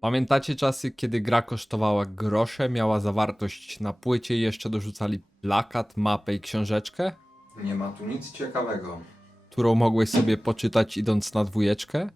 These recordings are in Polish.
Pamiętacie czasy, kiedy gra kosztowała grosze, miała zawartość na płycie i jeszcze dorzucali plakat, mapę i książeczkę, Nie ma tu nic ciekawego. którą mogłeś sobie poczytać idąc na dwójeczkę?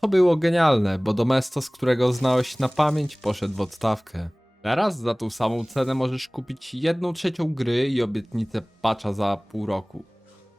To było genialne, bo Domestos, którego znałeś na pamięć, poszedł w odstawkę. Teraz za tą samą cenę możesz kupić jedną trzecią gry i obietnicę patcha za pół roku.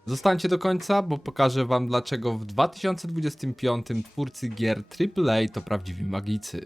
Zostańcie do końca, bo pokażę wam dlaczego w 2025 twórcy gier AAA to prawdziwi magicy.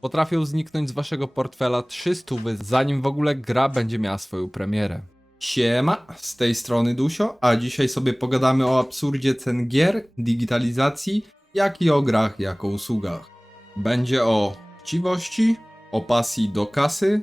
Potrafią zniknąć z waszego portfela 300 zanim w ogóle gra będzie miała swoją premierę. Siema, z tej strony Dusio, a dzisiaj sobie pogadamy o absurdzie cen gier, digitalizacji, jak i o grach jako usługach. Będzie o chciwości, o pasji do kasy,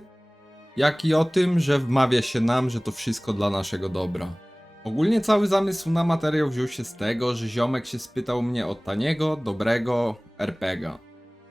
jak i o tym, że wmawia się nam, że to wszystko dla naszego dobra. Ogólnie cały zamysł na materiał wziął się z tego, że ziomek się spytał mnie o taniego, dobrego RPGa.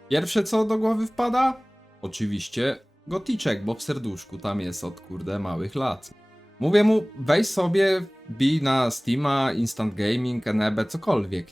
Pierwsze co do głowy wpada? Oczywiście goticzek, bo w serduszku tam jest od kurde małych lat. Mówię mu, weź sobie, bij na Steama, Instant Gaming, Enebe, cokolwiek.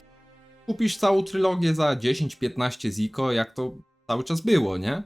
Kupisz całą trylogię za 10-15 ziko, jak to cały czas było, nie?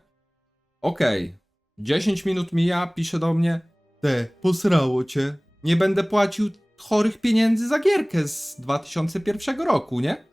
Okej. 10 minut mija, pisze do mnie. Te, posrało cię. Nie będę płacił chorych pieniędzy za gierkę z 2001 roku, nie?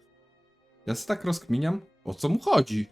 Ja się tak rozkminiam, o co mu chodzi.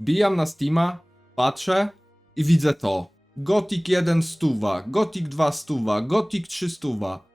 Bijam na Steama, patrzę i widzę to. Gothic 1 stuwa, Gothic 2 stuwa, Gothic 3 stuwa.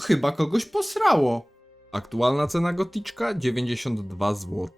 Chyba kogoś posrało. Aktualna cena goticzka 92 zł.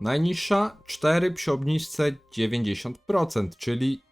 Najniższa 4 przy obniżce 90%, czyli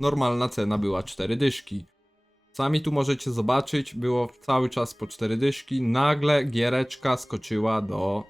normalna cena była 4 dyszki. Sami tu możecie zobaczyć, było cały czas po 4 dyszki. Nagle giereczka skoczyła do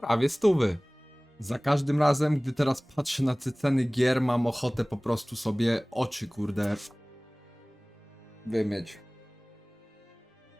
prawie stówy. Za każdym razem, gdy teraz patrzę na te ceny gier, mam ochotę po prostu sobie oczy, kurde, wymyć.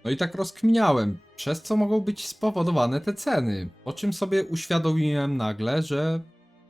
No i tak rozkminiałem, przez co mogą być spowodowane te ceny. Po czym sobie uświadomiłem nagle, że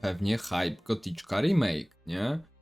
pewnie hype Goticzka remake, nie?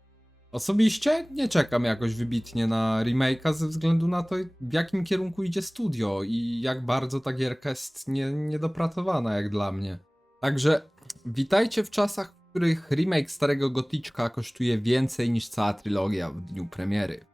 Osobiście nie czekam jakoś wybitnie na remake'a ze względu na to, w jakim kierunku idzie studio i jak bardzo ta gierka jest nie, niedopracowana jak dla mnie. Także witajcie w czasach, w których remake starego Goticzka kosztuje więcej niż cała trylogia w dniu premiery.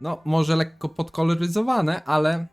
No, może lekko podkoloryzowane, ale...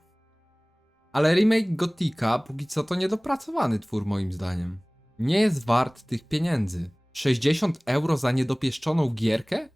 Ale remake Gotika póki co to niedopracowany twór moim zdaniem. Nie jest wart tych pieniędzy. 60 euro za niedopieszczoną gierkę?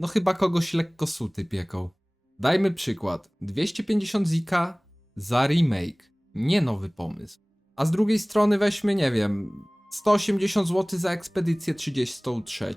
No chyba kogoś lekko suty pieką. Dajmy przykład. 250 zika za remake. Nie nowy pomysł. A z drugiej strony weźmy, nie wiem, 180 zł za ekspedycję 33.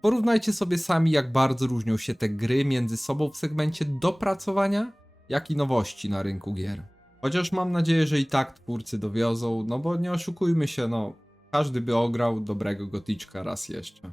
Porównajcie sobie sami, jak bardzo różnią się te gry między sobą w segmencie dopracowania, jak i nowości na rynku gier. Chociaż mam nadzieję, że i tak twórcy dowiozą, no bo nie oszukujmy się, no, każdy by ograł dobrego goticzka raz jeszcze.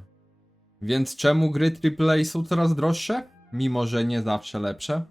Więc czemu gry AAA są coraz droższe, mimo że nie zawsze lepsze?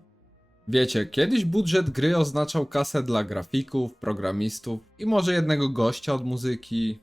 Wiecie, kiedyś budżet gry oznaczał kasę dla grafików, programistów i może jednego gościa od muzyki.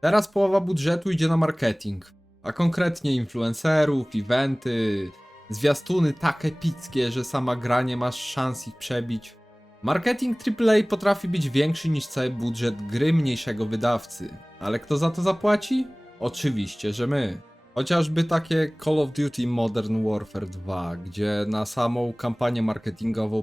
Teraz połowa budżetu idzie na marketing, a konkretnie influencerów, eventy, zwiastuny tak epickie, że sama gra nie ma szans ich przebić. Marketing AAA potrafi być większy niż cały budżet gry mniejszego wydawcy, ale kto za to zapłaci? Oczywiście, że my. Chociażby takie Call of Duty Modern Warfare 2, gdzie na samą kampanię marketingową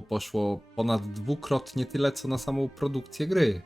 poszło ponad dwukrotnie tyle, co na samą produkcję gry.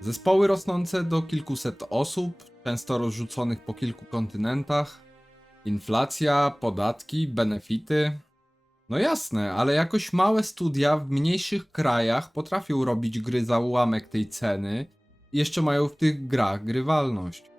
Zespoły rosnące do kilkuset osób, często rozrzuconych po kilku kontynentach, inflacja, podatki, benefity. No jasne, ale jakoś małe studia w mniejszych krajach potrafią robić gry za ułamek tej ceny i jeszcze mają w tych grach grywalność.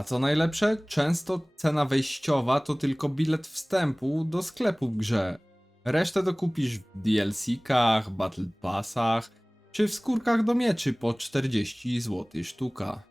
A co najlepsze, często cena wejściowa to tylko bilet wstępu do sklepu w grze. Resztę dokupisz w DLC-kach, Battle Passach, czy w skórkach do mieczy po 40 zł sztuka.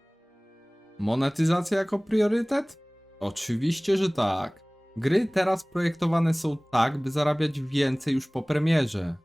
Monetyzacja jako priorytet? Oczywiście, że tak. Gry teraz projektowane są tak, by zarabiać więcej już po premierze.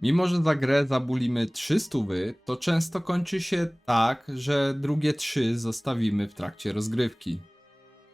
Mimo, że za grę zabulimy 300, to często kończy się tak, że drugie 3 zostawimy w trakcie rozgrywki.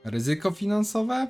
Ryzyko finansowe?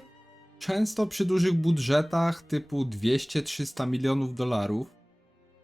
Często przy dużych budżetach typu 200-300 milionów dolarów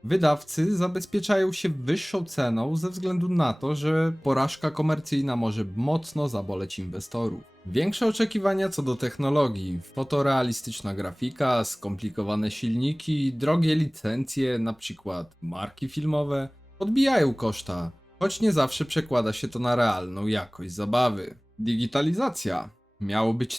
Wydawcy zabezpieczają się wyższą ceną ze względu na to, że porażka komercyjna może mocno zaboleć inwestorów. Większe oczekiwania co do technologii, fotorealistyczna grafika, skomplikowane silniki, drogie licencje, np. marki filmowe, podbijają koszta, choć nie zawsze przekłada się to na realną jakość zabawy. Digitalizacja. Miało być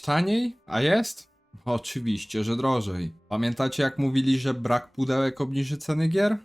taniej, a jest? Oczywiście, że drożej. Pamiętacie jak mówili, że brak pudełek obniży ceny gier?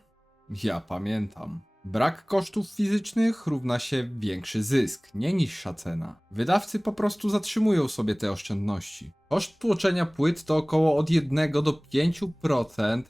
Ja pamiętam. Brak kosztów fizycznych równa się większy zysk, nie niższa cena. Wydawcy po prostu zatrzymują sobie te oszczędności. Koszt tłoczenia płyt to około od 1 do 5%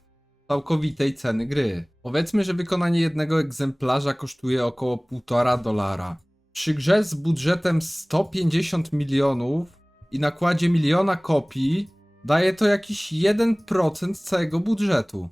całkowitej ceny gry. Powiedzmy, że wykonanie jednego egzemplarza kosztuje około 1,5 dolara. Przy grze z budżetem 150 milionów i nakładzie miliona kopii daje to jakiś 1% całego budżetu.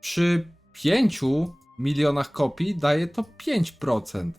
Przy 5 milionach kopii daje to 5%.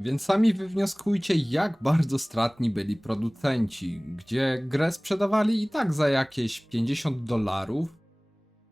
Więc sami wywnioskujcie, jak bardzo stratni byli producenci, gdzie grę sprzedawali i tak za jakieś 50 dolarów.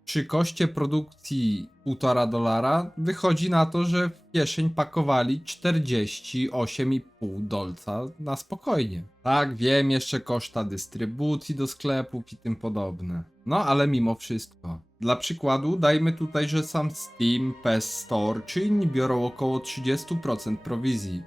Przy koszcie produkcji 1,5 dolara wychodzi na to, że w kieszeń pakowali 48,5 dolca na spokojnie. Tak, wiem, jeszcze koszta dystrybucji do sklepów i tym podobne. No ale mimo wszystko. Dla przykładu dajmy tutaj, że sam Steam, PS Store czy inni biorą około 30% prowizji.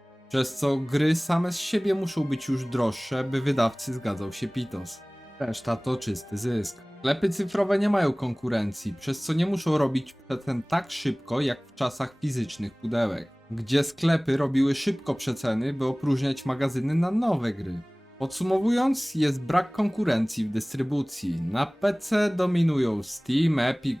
Przez co gry same z siebie muszą być już droższe, by wydawcy zgadzał się pitos. Reszta to czysty zysk. Sklepy cyfrowe nie mają konkurencji, przez co nie muszą robić przecen tak szybko jak w czasach fizycznych pudełek, gdzie sklepy robiły szybko przeceny, by opróżniać magazyny na nowe gry. Podsumowując, jest brak konkurencji w dystrybucji. Na PC dominują Steam, Epic,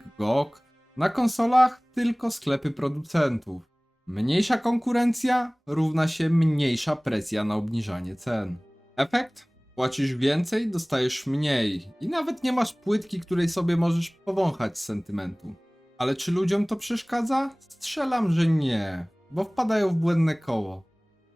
GOG, na konsolach tylko sklepy producentów. Mniejsza konkurencja równa się mniejsza presja na obniżanie cen. Efekt? Płacisz więcej, dostajesz mniej i nawet nie masz płytki, której sobie możesz powąchać z sentymentu. Ale czy ludziom to przeszkadza? Strzelam, że nie, bo wpadają w błędne koło.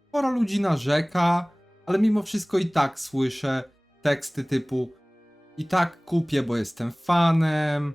Sporo ludzi narzeka, ale mimo wszystko i tak słyszę teksty typu i tak kupię, bo jestem fanem,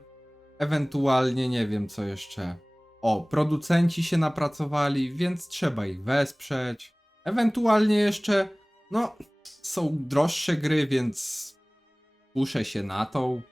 ewentualnie nie wiem co jeszcze. O, producenci się napracowali, więc trzeba ich wesprzeć. Ewentualnie jeszcze, no, są droższe gry, więc kuszę się na tą.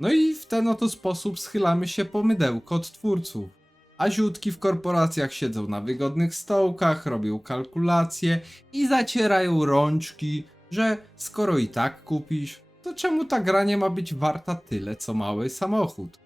No i w ten oto sposób schylamy się po mydełko od twórców. A w korporacjach siedzą na wygodnych stołkach, robią kalkulacje i zacierają rączki, że skoro i tak kupisz, to czemu ta gra nie ma być warta tyle co mały samochód?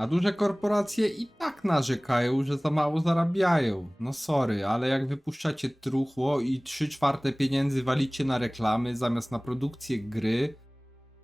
A duże korporacje i tak narzekają, że za mało zarabiają. No sorry, ale jak wypuszczacie truchło i 3 czwarte pieniędzy walicie na reklamy zamiast na produkcję gry,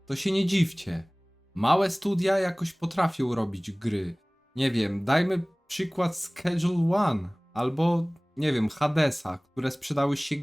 to się nie dziwcie. Małe studia jakoś potrafią robić gry. Nie wiem, dajmy przykład Schedule One albo, nie wiem, Hadesa, które sprzedały się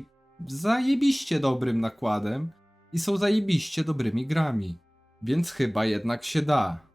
zajebiście dobrym nakładem i są zajebiście dobrymi grami. Więc chyba jednak się da.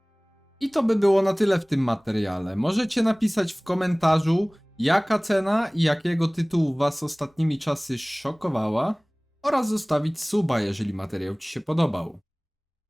I to by było na tyle w tym materiale. Możecie napisać w komentarzu, jaka cena i jakiego tytułu Was ostatnimi czasy szokowała, oraz zostawić suba, jeżeli materiał Ci się podobał.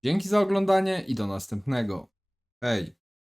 Dzięki za oglądanie i do następnego. Hej!